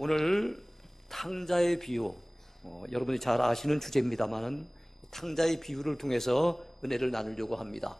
오늘 탕자의 비유, 어, 여러분이 잘 아시는 주제입니다만은 탕자의 비유를 통해서 은혜를 나누려고 합니다.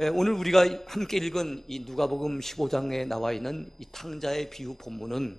예, 오늘 우리가 함께 읽은 이 누가복음 15장에 나와 있는 이 탕자의 비유 본문은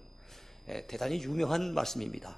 예, 대단히 유명한 말씀입니다.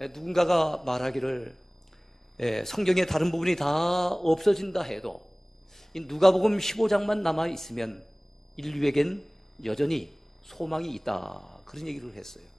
예, 누군가가 말하기를 예, 성경의 다른 부분이 다 없어진다 해도 이 누가복음 15장만 남아 있으면 인류에겐 여전히 소망이 있다. 그런 얘기를 했어요.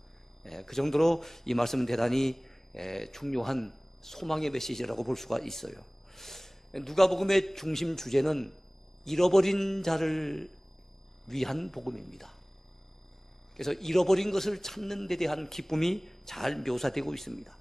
예, 그 정도로 이 말씀은 대단히 예, 중요한 소망의 메시지라고 볼 수가 있어요. 누가복음의 중심 주제는 잃어버린 자를 위한 복음입니다. 그래서 잃어버린 것을 찾는 데 대한 기쁨이 잘 묘사되고 있습니다.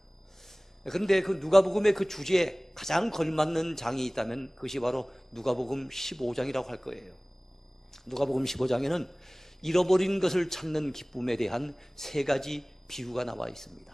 그런데 그 누가복음의 그 주제에 가장 걸맞는 장이 있다면 그것이 바로 누가복음 15장이라고 할 거예요. 누가복음 15장에는 잃어버린 것을 찾는 기쁨에 대한 세 가지 비유가 나와 있습니다.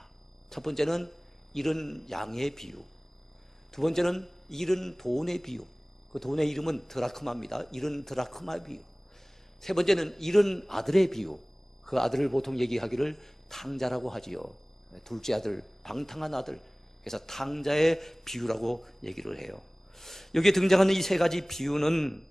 첫 번째는 잃은 양의 비유. 두 번째는 잃은 돈의 비유. 그 돈의 이름은 드라크마입니다. 잃은 드라크마 비유. 세 번째는 잃은 아들의 비유. 그 아들을 보통 얘기하기를 탕자라고 하지요. 둘째 아들, 방탕한 아들. 그래서 탕자의 비유라고 얘기를 해요. 여기에 등장하는 이 세 가지 비유는 예,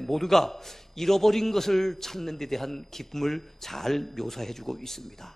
모두가 잃어버린 것을 찾는 데 대한 기쁨을 잘 묘사해 주고 있습니다.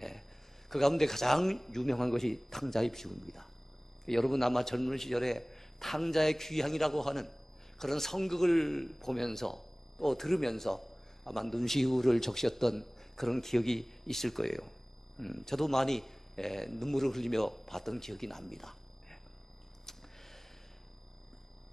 예, 그 가운데 가장 유명한 것이 탕자의 비유입니다. 여러분 아마 젊은 시절에 탕자의 귀향이라고 하는 그런 성극을 보면서 또 들으면서 아마 눈시울을 적셨던 그런 기억이 있을 거예요. 음, 저도 많이 예, 눈물을 흘리며 봤던 기억이 납니다.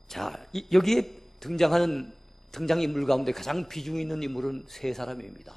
자, 이, 여기에 등장하는 등장인물 가운데 가장 비중 있는 인물은 세 사람입니다.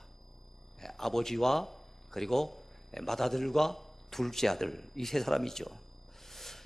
예, 아버지와 그리고 맏아들과 둘째 아들 이 세 사람이죠.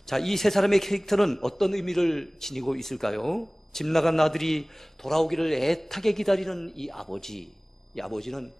자, 이 세 사람의 캐릭터는 어떤 의미를 지니고 있을까요? 집 나간 아들이 돌아오기를 애타게 기다리는 이 아버지, 이 아버지는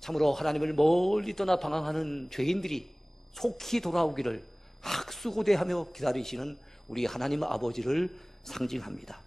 참으로 하나님을 멀리 떠나 방황하는 죄인들이 속히 돌아오기를 학수고대하며 기다리시는 우리 하나님 아버지를 상징합니다.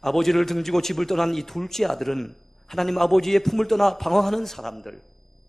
아버지를 등지고 집을 떠난 이 둘째 아들은 하나님 아버지의 품을 떠나 방황하는 사람들,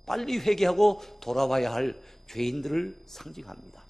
빨리 회개하고 돌아와야 할 죄인들을 상징합니다.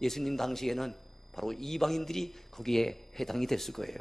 예수님 당시에는 바로 이방인들이 거기에 해당이 됐을 거예요.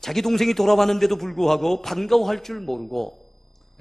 자기 동생이 돌아왔는데도 불구하고 반가워할 줄 모르고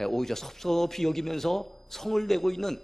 오히려 섭섭히 여기면서 성을 내고 있는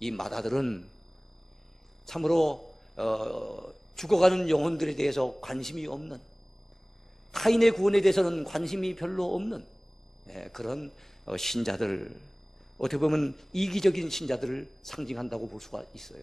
이 맏아들은 참으로 어, 죽어가는 영혼들에 대해서 관심이 없는 타인의 구원에 대해서는 관심이 별로 없는 예, 그런 어, 신자들 어떻게 보면 이기적인 신자들을 상징한다고 볼 수가 있어요.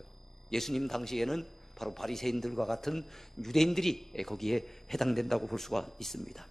예수님 당시에는 바로 바리새인들과 같은 유대인들이 거기에 해당된다고 볼 수가 있습니다.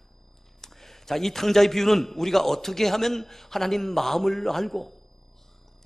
자, 이 탕자의 비유는 우리가 어떻게 하면 하나님 마음을 알고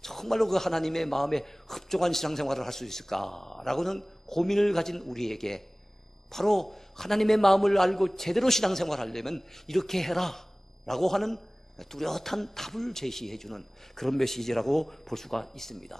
정말로 그 하나님의 마음에 흡족한 신앙생활을 할 수 있을까라고는 고민을 가진 우리에게 바로 하나님의 마음을 알고 제대로 신앙생활 하려면 이렇게 해라 라고 하는 뚜렷한 답을 제시해 주는 그런 메시지라고 볼 수가 있습니다.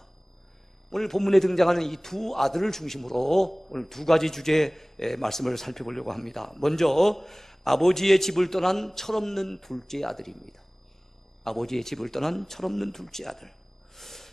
오늘 본문에 등장하는 이 두 아들을 중심으로 오늘 두 가지 주제의 말씀을 살펴보려고 합니다. 먼저 아버지의 집을 떠난 철없는 둘째 아들입니다. 아버지의 집을 떠난 철없는 둘째 아들.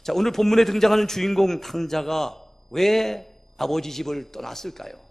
자, 오늘 본문에 등장하는 주인공 탕자가 왜 아버지 집을 떠났을까요?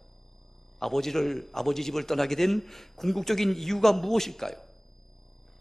아버지를, 아버지 집을 떠나게 된 궁극적인 이유가 무엇일까요?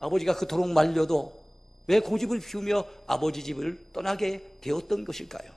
아버지가 그토록 말려도 왜 고집을 피우며 아버지 집을 떠나게 되었던 것일까요?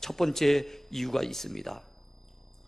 첫 번째 이유가 있습니다.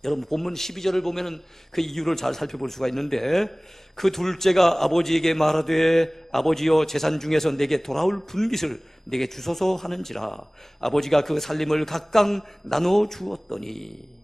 여러분 본문 12절을 보면은 그 이유를 잘 살펴볼 수가 있는데 그 둘째가 아버지에게 말하되 아버지여 재산 중에서 내게 돌아올 분깃을 내게 주소서 하는지라 아버지가 그 살림을 각각 나눠 주었더니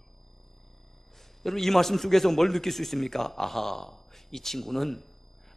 여러분 이 말씀 속에서 뭘 느낄 수 있습니까? 아하 이 친구는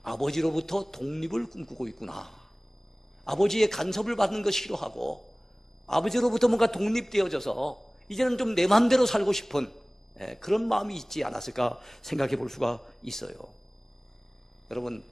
아버지로부터 독립을 꿈꾸고 있구나 아버지의 간섭을 받는 거 싫어하고 아버지로부터 뭔가 독립되어져서 이제는 좀 내 마음대로 살고 싶은 예, 그런 마음이 있지 않았을까 생각해 볼 수가 있어요. 여러분,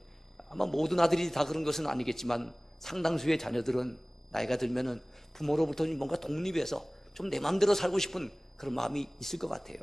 아마 모든 아들이 다 그런 것은 아니겠지만 상당수의 자녀들은 나이가 들면은 부모로부터 뭔가 독립해서 좀 내 마음대로 살고 싶은 그런 마음이 있을 것 같아요.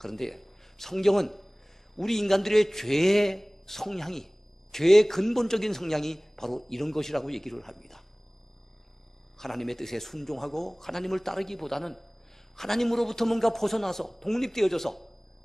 그런데 성경은 우리 인간들의 죄의 성향이, 죄의 근본적인 성향이 바로 이런 것이라고 얘기를 합니다. 하나님의 뜻에 순종하고 하나님을 따르기보다는 하나님으로부터 뭔가 벗어나서 독립되어져서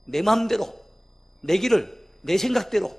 내 마음대로 내 길을 내 생각대로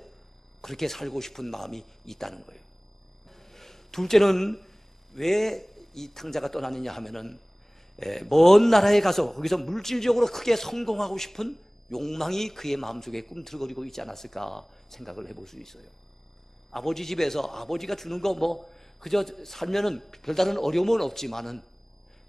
그렇게 살고 싶은 마음이 있다는 거예요. 둘째는 왜 이 탕자가 떠나느냐 하면은 먼 나라에 가서 거기서 물질적으로 크게 성공하고 싶은 욕망이 그의 마음속에 꿈틀거리고 있지 않았을까 생각을 해볼 수 있어요. 아버지 집에서 아버지가 주는 거 뭐 그저 살면은 별다른 어려움은 없지만은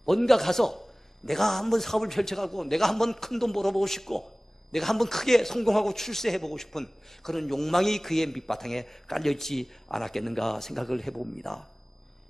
뭔가 가서 내가 한번 사업을 펼쳐가고 내가 한번 큰 돈 벌어보고 싶고 내가 한번 크게 성공하고 출세해보고 싶은 그런 욕망이 그의 밑바탕에 깔려있지 않았겠는가 생각을 해봅니다.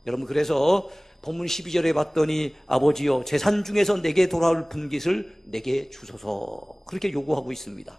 여러분 그래서 본문 12절에 봤더니 아버지여 재산 중에서 내게 돌아올 분깃을 내게 주소서 그렇게 요구하고 있습니다.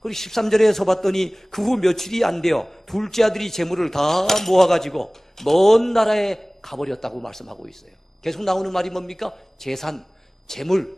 그리고 13절에서 봤더니 그 후 며칠이 안 되어 둘째 아들이 재물을 다 모아가지고 먼 나라에 가버렸다고 말씀하고 있어요. 계속 나오는 말이 뭡니까? 재산, 재물,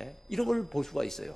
예? 이런 걸 볼 수가 있어요.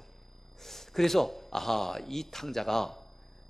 그래서 아하 이 탕자가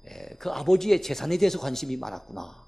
예, 그 아버지의 재산에 대해서 관심이 많았구나.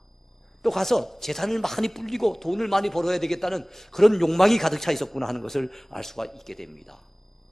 또 가서 재산을 많이 불리고 돈을 많이 벌어야 되겠다는 그런 욕망이 가득 차 있었구나 하는 것을 알 수가 있게 됩니다.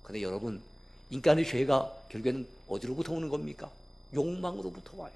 근데 여러분 인간의 죄가 결국에는 어디로부터 오는 겁니까? 욕망으로부터 와요.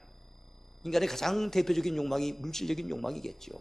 인간의 가장 대표적인 욕망이 물질적인 욕망이겠죠.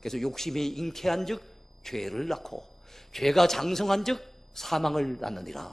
그래서 욕심이 잉태한 즉 죄를 낳고 죄가 장성한 즉 사망을 낳느니라.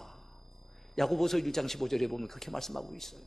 야고보서 1장 15절에 보면 그렇게 말씀하고 있어요.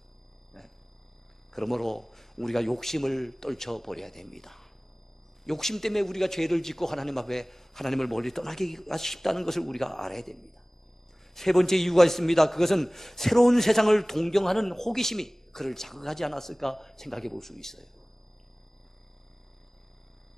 네. 그러므로 우리가 욕심을 떨쳐버려야 됩니다. 욕심 때문에 우리가 죄를 짓고 하나님 앞에 하나님을 멀리 떠나기가 쉽다는 것을 우리가 알아야 됩니다. 세 번째 이유가 있습니다. 그것은 새로운 세상을 동경하는 호기심이 그를 자극하지 않았을까 생각해 볼 수 있어요.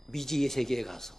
미지의 세계에 가서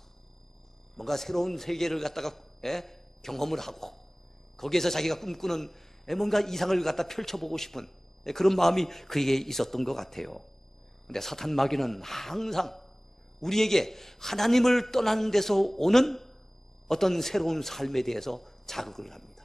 뭔가 새로운 세계를 갖다가 예? 경험을 하고 거기에서 자기가 꿈꾸는 예, 뭔가 이상을 갖다 펼쳐보고 싶은 예, 그런 마음이 그에게 있었던 것 같아요. 근데 사탄 마귀는 항상 우리에게 하나님을 떠나는 데서 오는 어떤 새로운 삶에 대해서 자극을 합니다.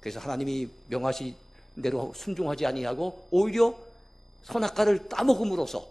그래서 하나님이 명하신 대로 순종하지 아니하고 오히려 선악과를 따먹음으로써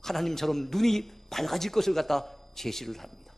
하나님처럼 눈이 밝아질 것을 갖다 제시를 합니다.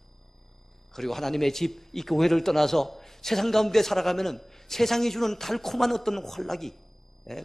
그리고 하나님의 집, 이 교회를 떠나서 세상 가운데 살아가면은 세상이 주는 달콤한 어떤 활락이, 예,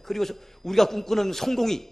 그리고 우리가 꿈꾸는 성공이,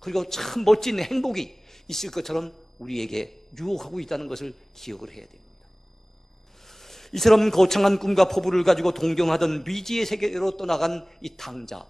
그리고 참 멋진 행복이 있을 것처럼 우리에게 유혹하고 있다는 것을 기억을 해야 됩니다. 이처럼 거창한 꿈과 포부를 가지고 동경하던 미지의 세계로 떠나간 이 탕자.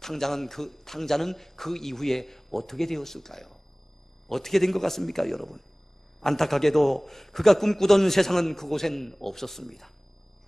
탕자는 그, 탕자는 그 이후에 어떻게 되었을까요? 어떻게 된 것 같습니까, 여러분? 안타깝게도 그가 꿈꾸던 세상은 그곳엔 없었습니다.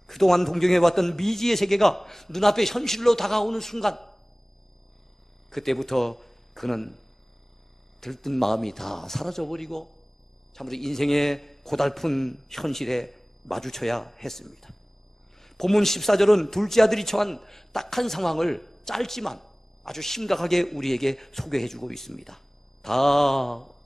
그동안 동경해왔던 미지의 세계가 눈앞에 현실로 다가오는 순간, 그때부터 그는 들뜬 마음이 다 사라져버리고 참으로 인생의 고달픈 현실에 마주쳐야 했습니다. 본문 14절은 둘째 아들이 처한 딱한 상황을 짧지만 아주 심각하게 우리에게 소개해 주고 있습니다. 다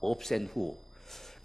없앤 후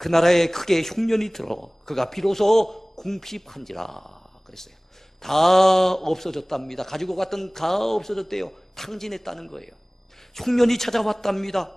그 나라에 크게 흉년이 들어 그가 비로소 궁핍한지라 그랬어요. 다 없어졌답니다. 가지고 갔던 다 없어졌대요. 탕진했다는 거예요. 흉년이 찾아왔답니다.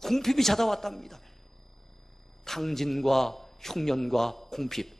궁핍이 찾아왔답니다. 탕진과 흉년과 궁핍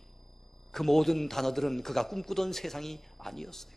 그 모든 단어들은 그가 꿈꾸던 세상이 아니었어요.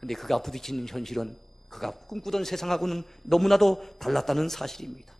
근데 그가 부딪히는 현실은 그가 꿈꾸던 세상하고는 너무나도 달랐다는 사실입니다.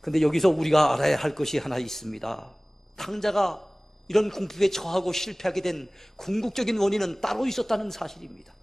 근데 여기서 우리가 알아야 할 것이 하나 있습니다. 탕자가 이런 궁핍에 처하고 실패하게 된 궁극적인 원인은 따로 있었다는 사실입니다.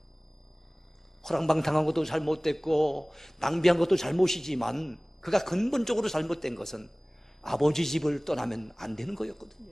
허랑방탕한 것도 잘못됐고 낭비한 것도 잘못이지만 그가 근본적으로 잘못된 것은 아버지 집을 떠나면 안 되는 거였거든요.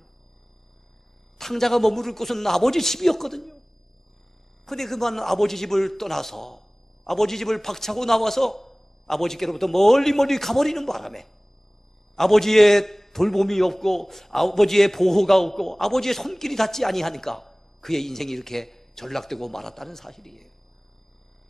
탕자가 머무를 곳은 아버지 집이었거든요. 근데 그만 아버지 집을 떠나서 아버지 집을 박차고 나와서 아버지께로부터 멀리 멀리 가버리는 바람에 아버지의 돌봄이 없고 아버지의 보호가 없고 아버지의 손길이 닿지 아니하니까 그의 인생이 이렇게 전락되고 말았다는 사실이에요.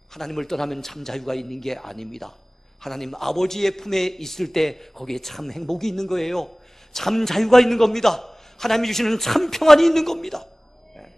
하나님을 떠나면 참 자유가 있는 게 아닙니다. 하나님 아버지의 품에 있을 때 거기에 참 행복이 있는 거예요. 참 자유가 있는 겁니다. 하나님이 주시는 참 평안이 있는 겁니다. 네.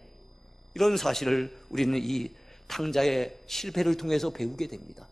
이런 사실을 우리는 이 탕자의 실패를 통해서 배우게 됩니다.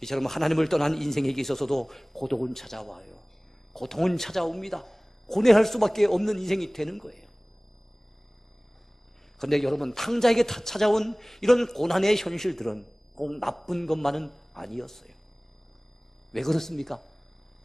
이처럼 하나님을 떠난 인생에게 있어서도 고독은 찾아와요. 고통은 찾아옵니다. 고뇌할 수밖에 없는 인생이 되는 거예요. 그런데 여러분, 탕자에게 찾아온 이런 고난의 현실들은 꼭 나쁜 것만은 아니었어요. 왜 그렇습니까?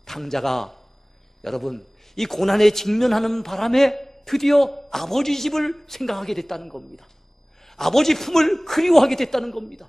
탕자가 여러분, 이 고난에 직면하는 바람에 드디어 아버지 집을 생각하게 됐다는 겁니다. 아버지 품을 그리워하게 됐다는 겁니다.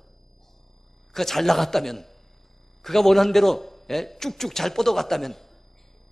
그가 잘 나갔다면, 그가 원하는 대로 예, 쭉쭉 잘 뻗어갔다면,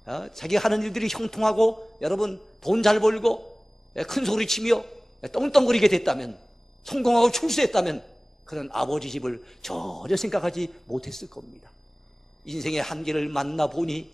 어, 자기 하는 일들이 형통하고 여러분 돈 잘 벌고 예, 큰 소리 치며 예, 떵떵거리게 됐다면, 성공하고 출세했다면, 그는 아버지 집을 전혀 생각하지 못했을 겁니다. 인생의 한계를 만나보니,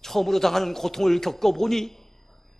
처음으로 당하는 고통을 겪어보니,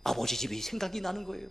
아버지 집이 생각이 나는 거예요.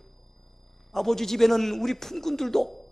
아버지 집에는 우리 품꾼들도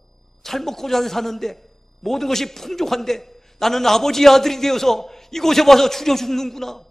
잘 먹고 잘 사는데 모든 것이 풍족한데 나는 아버지의 아들이 되어서 이곳에 와서 줄여 죽는구나.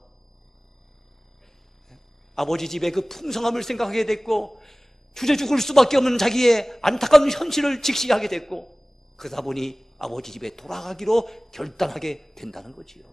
아버지 집의 그 풍성함을 생각하게 됐고 줄여 죽을 수밖에 없는 자기의 안타까운 현실을 직시하게 됐고 그러다 보니 아버지 집에 돌아가기로 결단하게 된다는 거지요.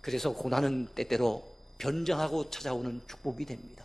그래서 고난은 때때로 변장하고 찾아오는 축복이 됩니다.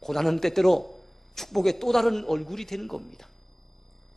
고난은 때때로 축복의 또 다른 얼굴이 되는 겁니다.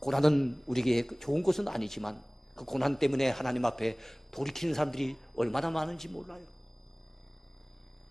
고난은 우리에게 좋은 것은 아니지만 그 고난 때문에 하나님 앞에 돌이키는 사람들이 얼마나 많은지 몰라요.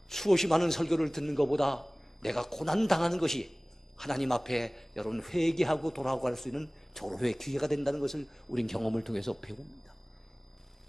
수없이 많은 설교를 듣는 것보다 내가 고난 당하는 것이 하나님 앞에 여러분 회개하고 돌아갈 수 있는 절호의 기회가 된다는 것을 우린 경험을 통해서 배웁니다.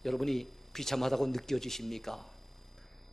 여러분이 비참하다고 느껴지십니까?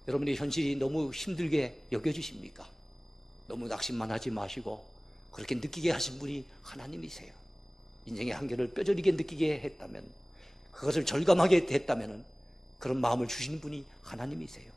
여러분의 현실이 너무 힘들게 여겨지십니까? 너무 낙심만 하지 마시고 그렇게 느끼게 하신 분이 하나님이세요. 인생의 한계를 뼈저리게 느끼게 했다면 그것을 절감하게 됐다면 그런 마음을 주시는 분이 하나님이세요.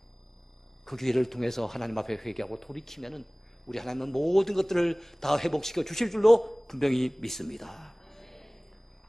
그 기회를 통해서 하나님 앞에 회개하고 돌이키면은 우리 하나님은 모든 것들을 다 회복시켜 주실 줄로 분명히 믿습니다.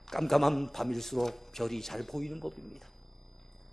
깜깜한 밤일수록 별이 잘 보이는 법입니다.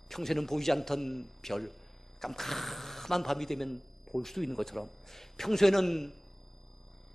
평소에는 보이지 않던 별, 깜깜한 밤이 되면 볼수 있는 것처럼 평소에는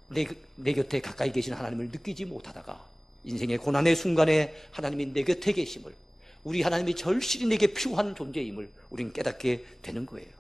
내, 내 곁에 가까이 계신 하나님을 느끼지 못하다가 인생의 고난의 순간에 하나님이 내 곁에 계심을 우리 하나님이 절실히 내게 필요한 존재임을 우리는 깨닫게 되는 거예요.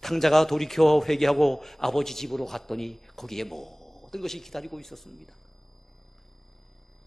탕자가 돌이켜 회개하고 아버지 집으로 갔더니 거기에 모든 것이 기다리고 있었습니다.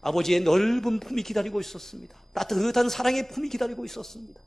아버지의 넓은 품이 기다리고 있었습니다. 따뜻한 사랑의 품이 기다리고 있었습니다.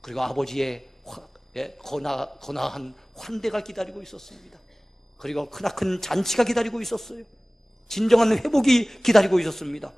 그리고 아버지의 예, 거나, 거나한 환대가 기다리고 있었습니다. 그리고 크나큰 잔치가 기다리고 있었어요. 진정한 회복이 기다리고 있었습니다.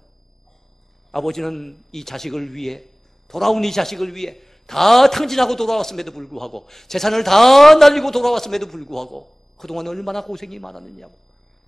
아버지는 이 자식을 위해, 돌아온 이 자식을 위해 다 탕진하고 돌아왔음에도 불구하고, 재산을 다 날리고 돌아왔음에도 불구하고, 그동안 얼마나 고생이 많았느냐고,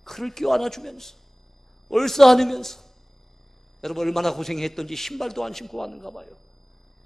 그를 껴안아 주면서, 얼싸 안으면서, 여러분 얼마나 고생했던지 신발도 안 신고 왔는가 봐요.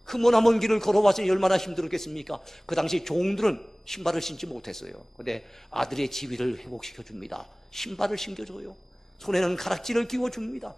그 머나먼 길을 걸어왔으니 얼마나 힘들었겠습니까? 그 당시 종들은 신발을 신지 못했어요. 근데 아들의 지위를 회복시켜 줍니다. 신발을 신겨줘요. 손에는 가락지를 끼워줍니다.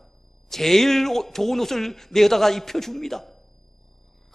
제일 좋은 옷을 내다가 입혀줍니다.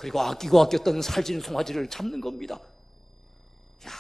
그리고 아끼고 아꼈던 살찐 송아지를 잡는 겁니다. 야,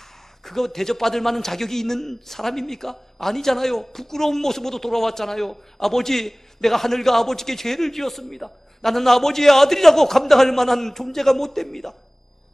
그거 대접받을 만한 자격이 있는 사람입니까? 아니잖아요. 부끄러운 모습으로 돌아왔잖아요. 아버지, 내가 하늘과 아버지께 죄를 지었습니다. 나는 아버지의 아들이라고 감당할 만한 존재가 못 됩니다.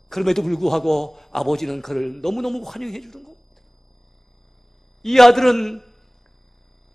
그럼에도 불구하고 아버지는 그를 너무너무 환영해 주는 겁니다. 이 아들은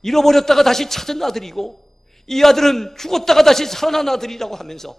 잃어버렸다가 다시 찾은 아들이고 이 아들은 죽었다가 다시 살아난 아들이라고 하면서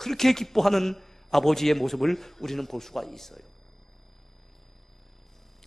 그렇게 기뻐하는 아버지의 모습을 우리는 볼 수가 있어요.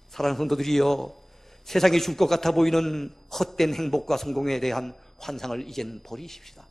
사랑하는 성도들이여 세상이 줄 것 같아 보이는 헛된 행복과 성공에 대한 환상을 이젠 버리십시다.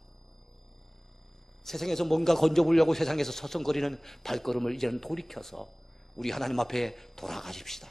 세상에서 뭔가 건져보려고 세상에서 서성거리는 발걸음을 이제는 돌이켜서 우리 하나님 앞에 돌아가십시다.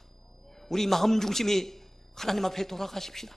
우리 마음 중심이 하나님 앞에 돌아가십시다.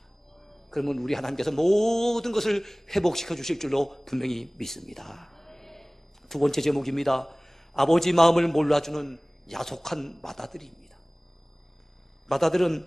그러면 우리 하나님께서 모든 것을 회복시켜 주실 줄로 분명히 믿습니다. 두 번째 제목입니다. 아버지 마음을 몰라주는 야속한 마다들입니다. 마다들은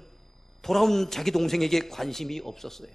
돌아온 자기 동생에게 관심이 없었어요.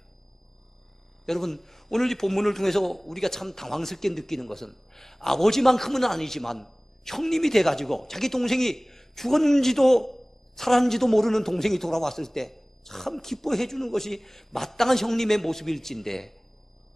여러분, 오늘 이 본문을 통해서 우리가 참 당황스럽게 느끼는 것은 아버지만큼은 아니지만 형님이 돼가지고 자기 동생이 죽었는지도 살았는지도 모르는 동생이 돌아왔을 때 참 기뻐해 주는 것이 마땅한 형님의 모습일진데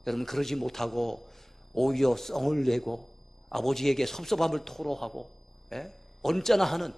여러분 그러지 못하고 오히려 썽을 내고 아버지에게 섭섭함을 토로하고 예? 언짢아 하는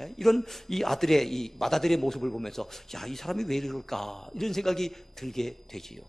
예? 이런 이 아들의 이 맏아들의 모습을 보면서 야 이 사람이 왜 이럴까 이런 생각이 들게 되지요.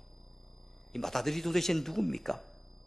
이 맏아들이 도대체 누굽니까?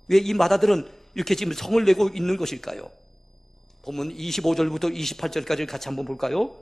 왜 이 맏아들은 이렇게 지금 성을 내고 있는 것일까요? 보면 25절부터 28절까지를 같이 한번 볼까요?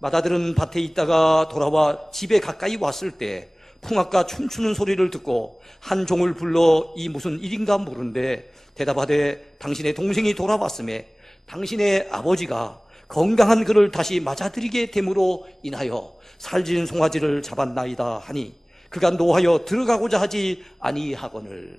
맏아들은 밭에 있다가 돌아와 집에 가까이 왔을 때 풍악과 춤추는 소리를 듣고 한 종을 불러 이 무슨 일인가 물은데 대답하되 당신의 동생이 돌아왔음에 당신의 아버지가 건강한 그를 다시 맞아들이게 됨으로 인하여 살진 송아지를 잡았나이다 하니 그가 노하여 들어가고자 하지 아니하거늘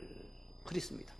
그랬습니다.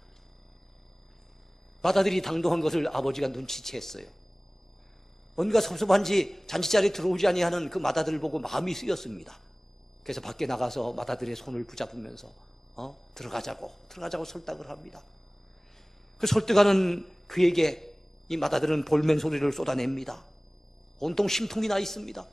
맏아들이 당도한 것을 아버지가 눈치챘어요. 뭔가 섭섭한지 잔치자리에 들어오지 아니하는 그 맏아들을 보고 마음이 쓰였습니다. 그래서 밖에 나가서 맏아들의 손을 붙잡으면서 어? 들어가자고 들어가자고 설득을 합니다. 그 설득하는 그에게 이 맏아들은 볼멘 소리를 쏟아냅니다. 온통 심통이 나 있습니다.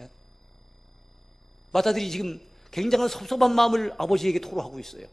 예? 맏아들이 지금 굉장한 섭섭한 마음을 아버지에게 토로하고 있어요.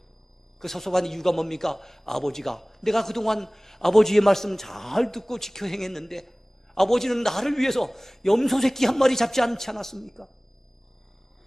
그 섭섭한 이유가 뭡니까? 아버지가 내가 그동안 아버지의 말씀 잘 듣고 지켜 행했는데 아버지는 나를 위해서 염소 새끼 한 마리 잡지 않지 않았습니까?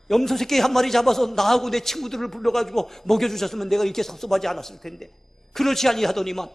염소 새끼 한 마리 잡아서 나하고 내 친구들을 불러가지고 먹여주셨으면 내가 이렇게 섭섭하지 않았을 텐데 그렇지 아니하더니만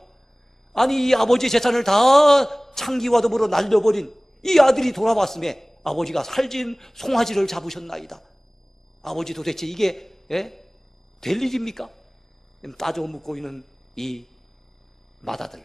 아니 이 아버지 재산을 다 창기와 더불어 날려버린 이 아들이 돌아왔음에 아버지가 살진 송아지를 잡으셨나이다. 아버지 도대체 이게 예? 될 일입니까? 따져 묻고 있는 이 맏아들.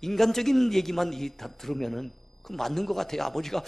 인간적인 얘기만 들으면은 그 맞는 것 같아요. 아버지가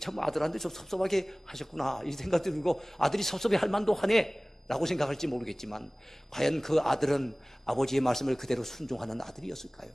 참 아들한테 좀 섭섭하게 하셨구나 이 생각 들고 아들이 섭섭해 할 만도 하네 라고 생각할지 모르겠지만 과연 그 아들은 아버지의 말씀을 그대로 순종하는 아들이었을까요?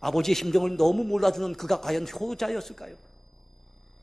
아버지의 심정을 너무 몰라주는 그가 과연 효자였을까요?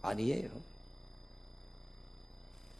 아니에요.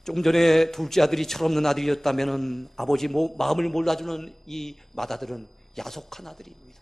조금 전에 둘째 아들이 철없는 아들이었다면 아버지 마음을 몰라주는 이 맏아들은 야속한 아들입니다.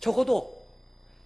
적어도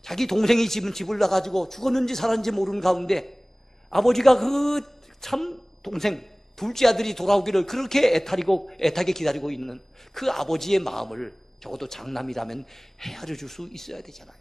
자기 동생이 집은 집을 나가지고 죽었는지 살았는지 모르는 가운데 아버지가 그 참 동생 둘째 아들이 돌아오기를 그렇게 애타리고 애타게 기다리고 있는 그 아버지의 마음을 적어도 장남이라면 헤아려 줄 수 있어야 되잖아요.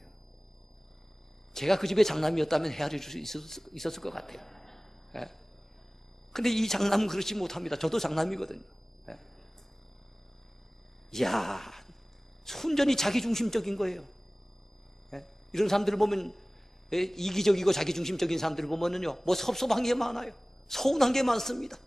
제가 그 집의 장남이었다면 헤아려 줄 수 있었을, 있었을, 것 같아요. 예? 근데 이 장남은 그렇지 못합니다. 저도 장남이거든요. 예? 이야, 순전히 자기중심적인 거예요. 이런 사람들을 보면 예, 이기적이고 자기중심적인 사람들을 보면은요, 뭐 섭섭한 게 많아요. 서운한 게 많습니다.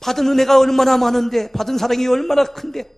받은 은혜가 얼마나 많은데, 받은 사랑이 얼마나 큰데,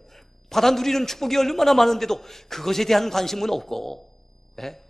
받아 누리는 축복이 얼마나 많은데도 그것에 대한 관심은 없고, 예?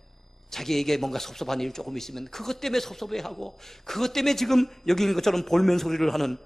자기에게 뭔가 섭섭한 일 조금 있으면 그것 때문에 섭섭해하고, 그것 때문에 지금 여기 있는 것처럼 볼멘 소리를 하는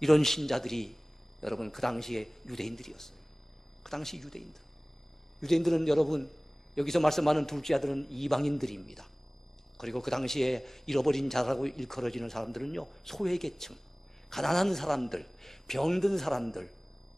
이런 신자들이 여러분 그 당시에 유대인들이었어요. 그 당시 유대인들. 유대인들은 여러분 여기서 말씀하는 둘째 아들은 이방인들입니다. 그리고 그 당시에 잃어버린 자라고 일컬어지는 사람들은요, 소외계층, 가난한 사람들, 병든 사람들,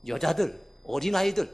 여자들, 어린아이들,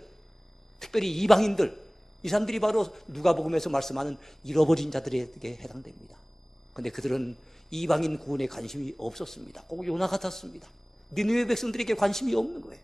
특별히 이방인들, 이 사람들이 바로 누가복음에서 말씀하는 잃어버린 자들에게 해당됩니다. 근데 그들은 이방인 구원에 관심이 없었습니다. 꼭 요나 같았습니다. 니느웨 백성들에게 관심이 없는 거예요.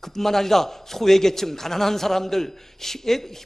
그뿐만 아니라 소외계층, 가난한 사람들,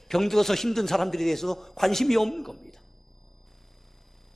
병들어서 힘든 사람들에 대해서 관심이 없는 겁니다.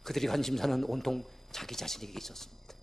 그들이 관심사는 온통 자기 자신에게 있었습니다.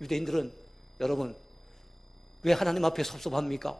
유대인들은 여러분 왜 하나님 앞에 섭섭합니까?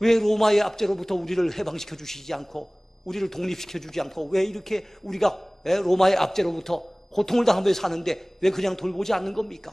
왜 로마의 압제로부터 우리를 해방시켜 주시지 않고 우리를 독립시켜 주지 않고 왜 이렇게 우리가 로마의 압제로부터 고통을 당하면서 사는데 왜 그냥 돌보지 않는 겁니까?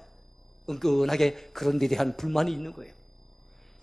은근하게 그런 데 대한 불만이 있는 거예요.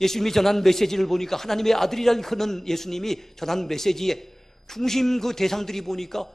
예수님이 전한 메시지를 보니까 하나님의 아들이라 일컫는 예수님이 전한 메시지의 중심 그 대상들이 보니까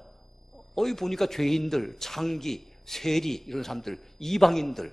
어이 보니까 죄인들, 창기, 세리 이런 사람들, 이방인들,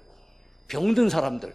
병든 사람들,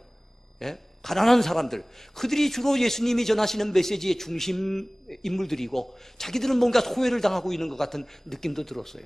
예? 가난한 사람들 그들이 주로 예수님이 전하시는 메시지의 중심 인물들이고 자기들은 뭔가 소외를 당하고 있는 것 같은 느낌도 들었어요.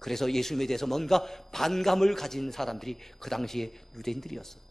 그래서 예수님에 대해서 뭔가 반감을 가진 사람들이 그 당시에 유대인들이었어요.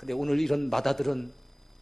근데 오늘 이런 마다들은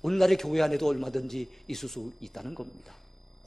오늘날의 교회 안에도 얼마든지 있을 수 있다는 겁니다.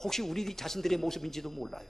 혹시 우리 자신들의 모습인지도 몰라요.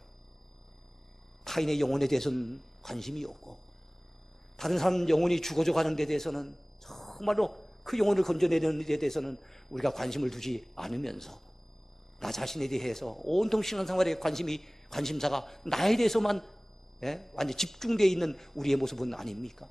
타인의 영혼에 대해서는 관심이 없고, 다른 사람 영혼이 죽어져 가는 데 대해서는 정말로 그 영혼을 건져내는 일에 대해서는 우리가 관심을 두지 않으면서 나 자신에 대해서 온통 신앙생활에 관심이 관심사가 나에 대해서만 예? 완전 집중되어 있는 우리의 모습은 아닙니까?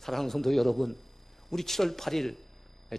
사랑하는 성도 여러분, 우리 7월 8일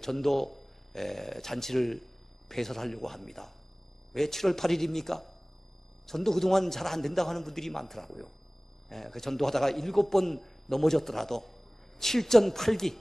전도 잔치를 배설하려고 합니다. 왜 7월 8일입니까? 전도 그동안 잘 안 된다고 하는 분들이 많더라고요. 그 전도하다가 일곱 번 넘어졌더라도 7전 8기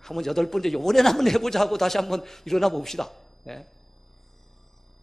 한번 여덟 번째 요번에 한번 해보자 하고 다시 한번 일어나 봅시다.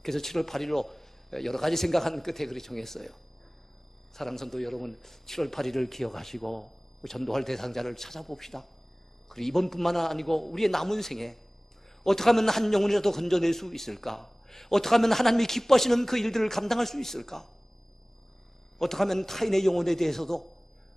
그래서 7월 8일로 여러 가지 생각하는 끝에 그렇게 정했어요. 사랑성도 여러분 7월 8일을 기억하시고 전도할 대상자를 찾아봅시다. 그리고 이번뿐만 아니고 우리의 남은 생에 어떻게 하면 한 영혼이라도 건져낼 수 있을까? 어떻게 하면 하나님이 기뻐하시는 그 일들을 감당할 수 있을까? 어떻게 하면 타인의 영혼에 대해서도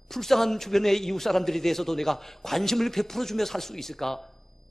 불쌍한 주변의 이웃 사람들에 대해서도 내가 관심을 베풀어 주며 살 수 있을까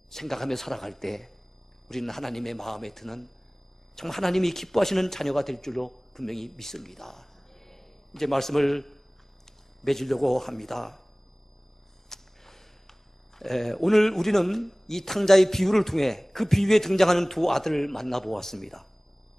생각하며 살아갈 때 우리는 하나님의 마음에 드는 정말 하나님이 기뻐하시는 자녀가 될 줄로 분명히 믿습니다. 이제 말씀을 맺으려고 합니다. 에, 오늘 우리는 이 탕자의 비유를 통해 그 비유에 등장하는 두 아들을 만나보았습니다.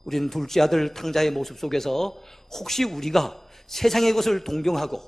우리는 둘째 아들 탕자의 모습 속에서 혹시 우리가 세상의 것을 동경하고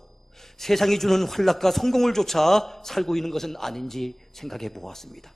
세상이 주는 환락과 성공을 쫓아 살고 있는 것은 아닌지 생각해 보았습니다.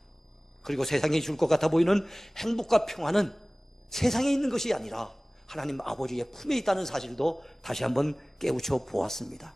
그리고 세상이 줄 것 같아 보이는 행복과 평안은 세상에 있는 것이 아니라 하나님 아버지의 품에 있다는 사실도 다시 한번 깨우쳐 보았습니다.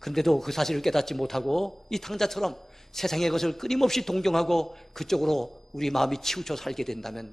근데도 그 사실을 깨닫지 못하고 이 탕자처럼 세상의 것을 끊임없이 동경하고 그쪽으로 우리 마음이 치우쳐 살게 된다면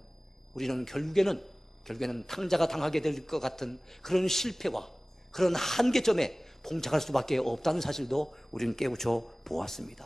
우리는 결국에는 결국에는 탕자가 당하게 될 것 같은 그런 실패와 그런 한계점에 봉착할 수밖에 없다는 사실도 우리는 깨우쳐 보았습니다.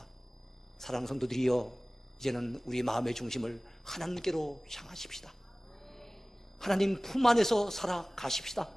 사랑 성도들이여 이제는 우리 마음의 중심을 하나님께로 향하십시다. 하나님 품 안에서 살아가십시다.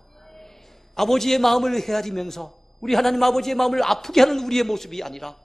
아버지의 마음을 헤아리면서 우리 하나님 아버지의 마음을 아프게 하는 우리의 모습이 아니라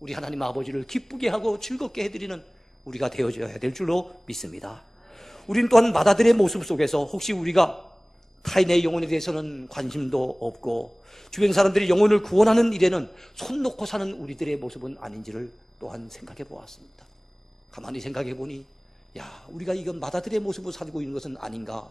우리 하나님 아버지를 기쁘게 하고 즐겁게 해드리는 우리가 되어져야 될 줄로 믿습니다. 우리는 또한 마다들의 모습 속에서 혹시 우리가 타인의 영혼에 대해서는 관심도 없고 주변 사람들이 영혼을 구원하는 일에는 손 놓고 사는 우리들의 모습은 아닌지를 또한 생각해 보았습니다. 가만히 생각해 보니 야 우리가 이건 마다들의 모습을 살고 있는 것은 아닌가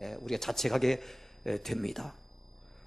예, 우리가 자책하게 됩니다.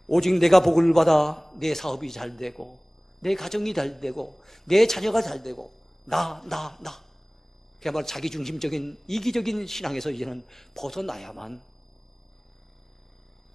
오직 내가 복을 받아 내 사업이 잘 되고 내 가정이 잘 되고 내 자녀가 잘 되고 나 나 나 그야말로 자기중심적인 이기적인 신앙에서 이제는 벗어나야만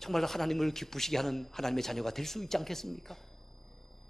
정말 하나님을 기쁘시게 하는 하나님의 자녀가 될 수 있지 않겠습니까?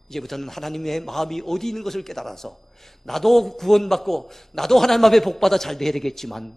이제부터는 하나님의 마음이 어디 있는 것을 깨달아서 나도 구원받고 나도 하나님 앞에 복받아 잘 돼야 되겠지만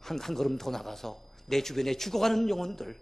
한, 한 걸음 더 나가서 내 주변에 죽어가는 영혼들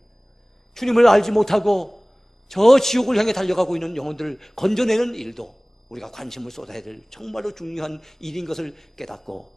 주님을 알지 못하고 저 지옥을 향해 달려가고 있는 영혼들을 건져내는 일도 우리가 관심을 쏟아야 될 정말로 중요한 일인 것을 깨닫고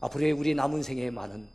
앞으로의 우리 남은 생에 많은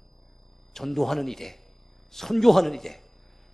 전도하는 일에 선교하는 일에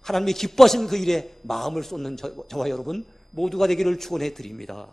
하나님이 기뻐하시는 그 일에 마음을 쏟는 저, 와 여러분 모두가 되기를 축원해 드립니다.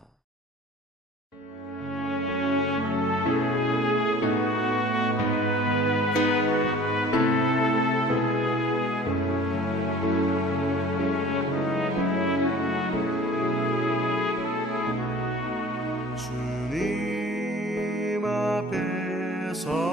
주님 앞에서